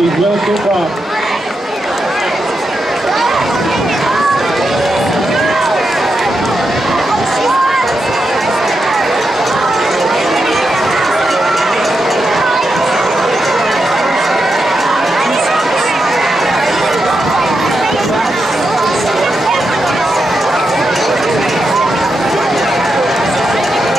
game, the Huskies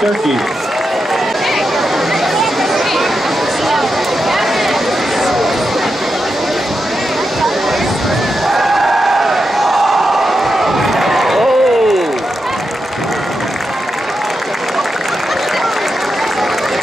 Ryan Sturkey.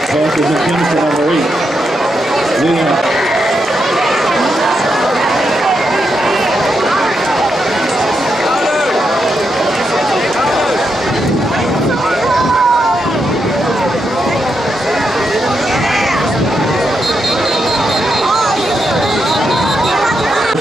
Pass is intended for number eight. Leon.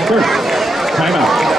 First, timeout.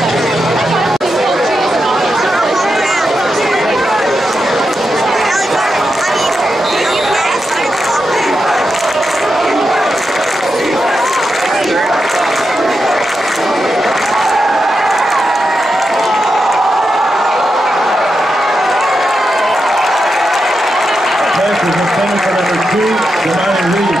Pass is intended for number two, Jamani Reed.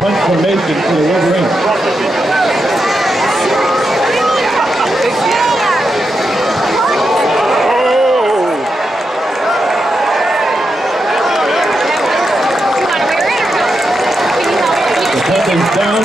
Punch formation for the Wolverines. The punt is down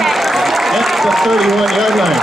at the 31-yard line.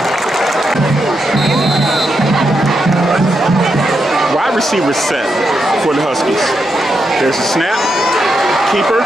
Wide receiver set for the Huskies. There's a snap. Keeper.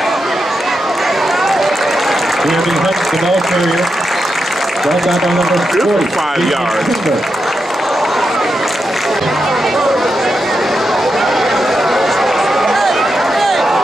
Andy Hunt, the ball carrier. Brought down by number Good 40. for five Ethan yards.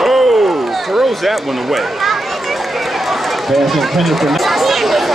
Oh, throws that one away. Pass intended for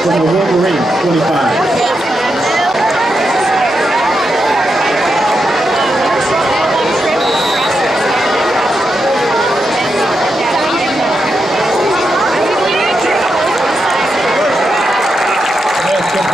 from the Wolverine, 25.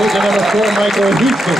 Pass number four, Michael Houston.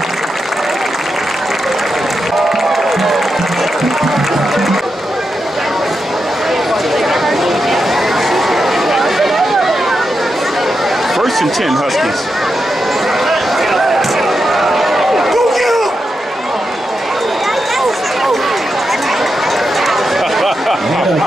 First and 10 Huskies.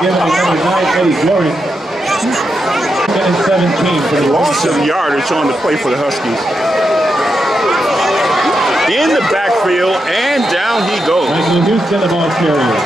Given to number nine, Eddie Goring. Second and 17 for the Loss of yardage on the play for the Huskies. In backfield, and down he goes. Michael Houston, the ball carrier.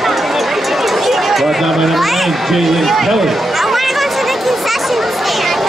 Brought down by number nine, Jalen Kelly. I want to go to the concession stand.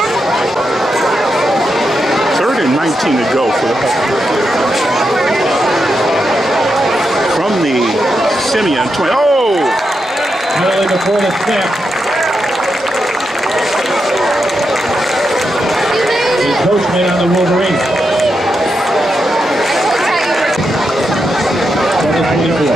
Third and 19 to go for the Huskies. From the Simeon 20. Oh! Penalty before the snap. Encroachment on the Wolverines. Second 24.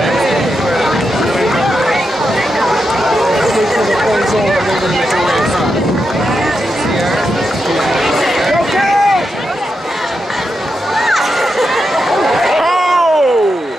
Oh!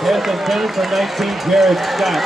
Pass intended for 19, Jared Scott.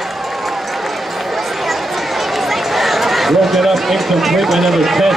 Broken up incomplete by number 10.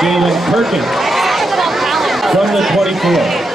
Jalen Perkins from the 24.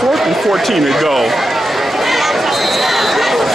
Fourth and 14 to go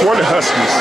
for the Huskies.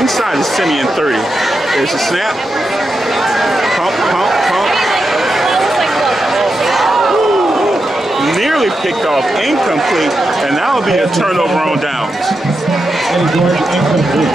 Inside the Simeon 30. There's a snap. Nearly picked off, incomplete, and that'll be a turnover on downs. Eddie Goring incomplete.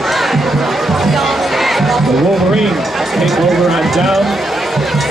The Wolverines take over on down.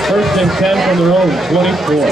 First and 10 from their own 24.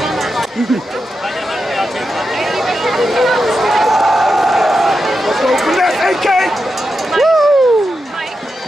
Woo!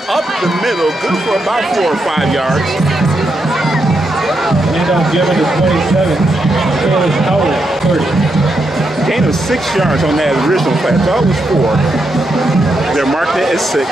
Up the middle, good for about four or five yards. Handoff given to 27. Taylor Howard, 30. Gain of six yards on that original play. I thought it was four. They're marked it as six.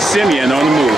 Simeon on the move.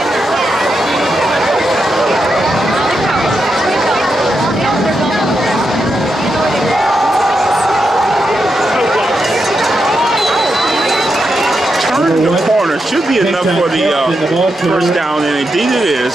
Turn the corner. Should be enough for the uh, first down, and indeed it is.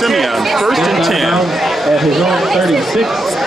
Simeon, first and 10. At his own 36.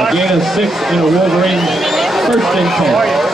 A six in a Wolverine. First and 10.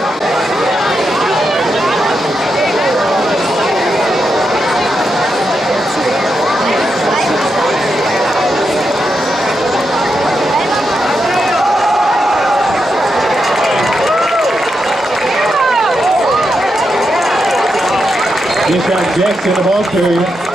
Deshaun Jackson, the ball carrier.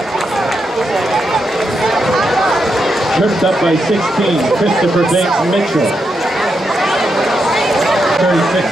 Tripped up by 16, Christopher Banks Mitchell. 36.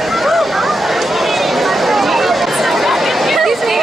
Excuse me.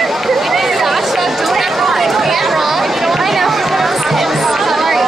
Sasha, do it on camera. I know. How are you?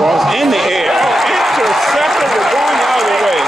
Ball's in the air. Intercepted. We're going the other way.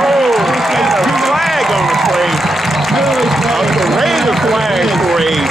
Oh, and a flag on the play. A parade of flags parade.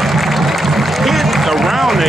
Hit around the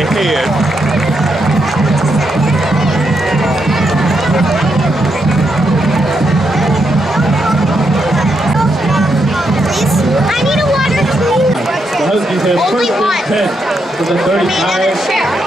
head. I need a water, please. The Huskies have Only first one. and 10 for the 35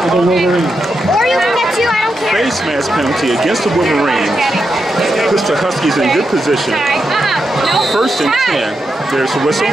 of the Wolverines. Or you can get two, I don't care. Face mask penalty against the Wolverines. Puts the Huskies in good position. Uh-uh. First and 10. There's a whistle.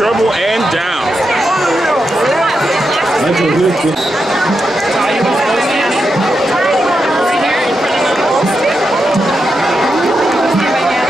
Trouble and down.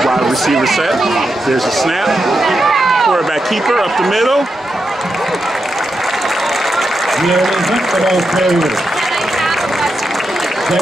Wide receiver set. There's a snap. Quarterback keeper up the middle.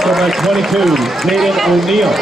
By 22, Jaden O'Neal.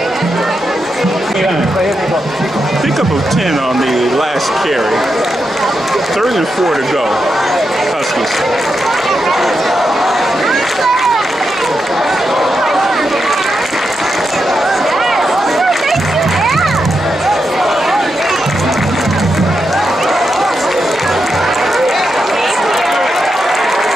Pickup of 10 on the last carry. Third and four to go. Huskies.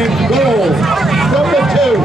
And goal the two.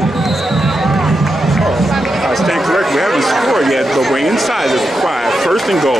Oh, I stand correct. We haven't scored yet, but we're inside the five. First and goal.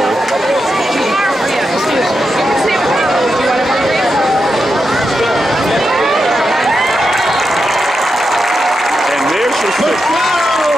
And there's your six. Touchdown!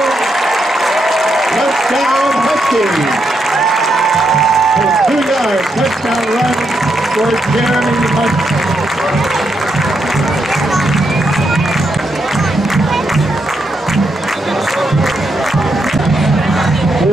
Touchdown Huskies! A two-yard touchdown run for Jeremy Hunt.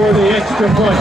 For the extra point.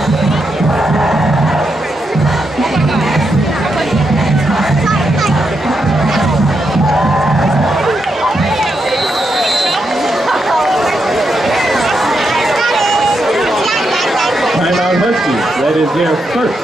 That is their first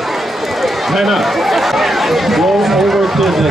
timeout. Go over to the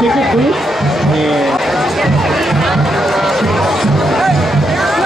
ticket booth and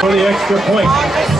for the extra point.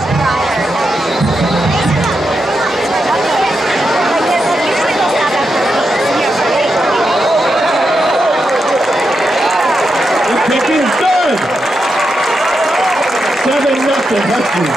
Seven nothing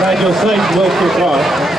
Nigel Sykes will kick.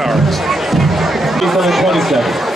Yards. On the 27.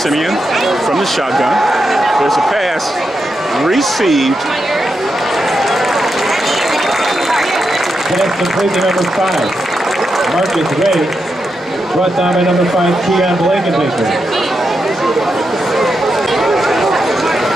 Simeon from the shotgun. There's a pass received. Pass complete to number five. Marcus Ray. Brought down by number five, Keon Blankenbaker.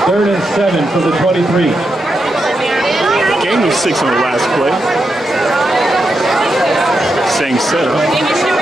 Third and seven for the 23. Gained him six on the last play. Same setup.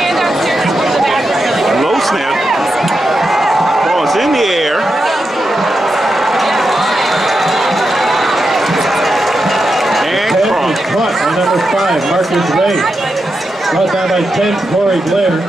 Ten, Corey Blair.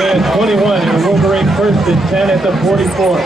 And 21, and Wolverine first and 10 at the 44.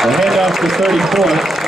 The handoff to 34.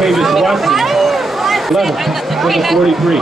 Davis Watson. 11 for the 43.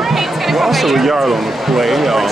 Also a yard on the play. Um,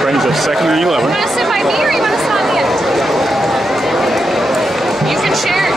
brings up second and 11. You want to sit by me or you want to sit on the end? You can share. Do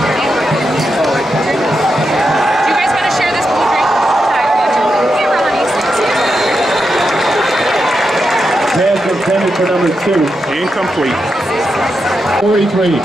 you guys want to share this blue drink? Camera, honey. Pass intended for number two, Incomplete. 43.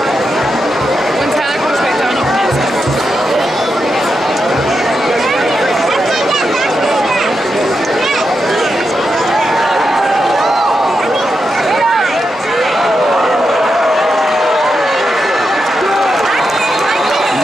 When Tyler comes back down, you can ask him.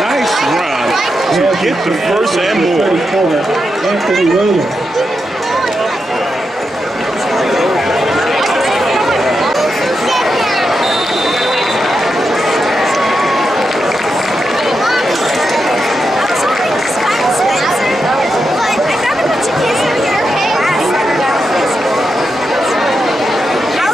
Nice run to Pass get the first and intended for more. 34, Anthony Williams.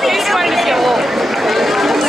They just wanted to feel old.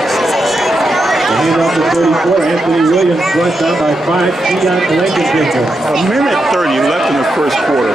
The handoff to 34, Anthony Williams brought down by Keon Blankenship. A minute 30 left in the first quarter.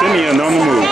Simeon on the move.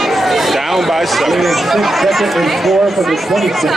Down by seven. six, second and four for the 26.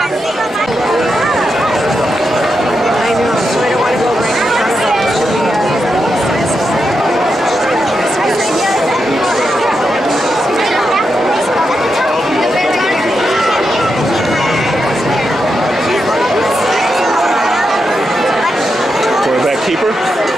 Quarterback keeper.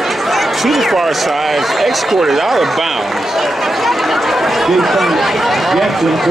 To the far side. Escorted out of bounds.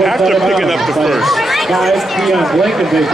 After picking up the first. Five, Keon Blankenship.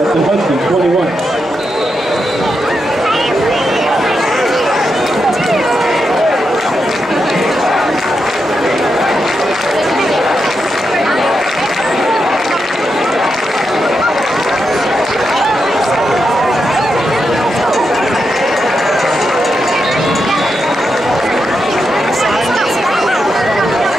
At the Husky, 21.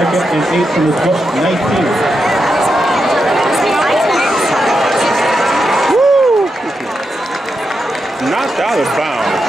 Second from the tw- 19. Knocked out of bounds.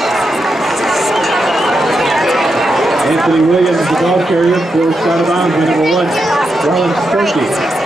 Anthony Williams, the ball carrier, forced out of bounds by one, Ron Sturkey.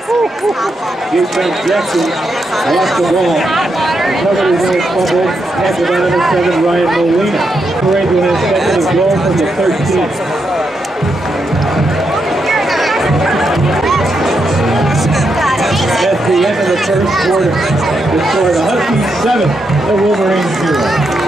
Jason Jackson lost the Ryan Molina. Goal from the 13. That's the end of the first quarter. The score, the Huskies seven, the Wolverines zero.